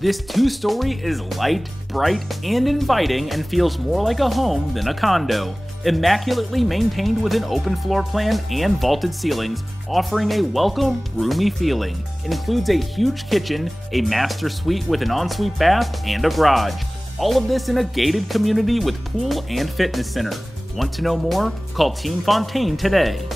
This two story is light, bright, and inviting and feels more like a home than a condo. Immaculately maintained with an open floor plan and vaulted ceilings, offering a welcome, roomy feeling. Includes a huge kitchen, a master suite with an ensuite bath, and a garage. All of this in a gated community with pool and fitness center. Want to know more? Call Team Fontyn today.